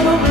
Come on.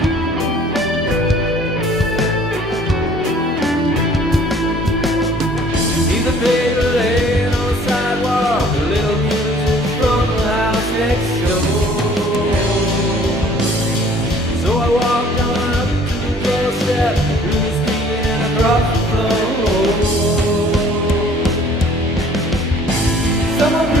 Someone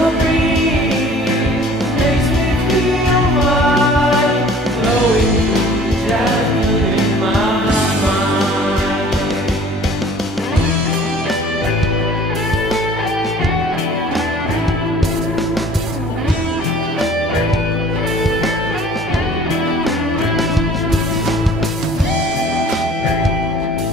never be